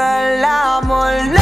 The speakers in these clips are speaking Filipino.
tengo el.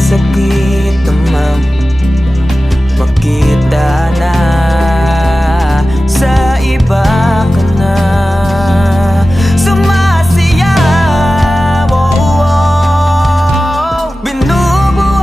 Sakit naman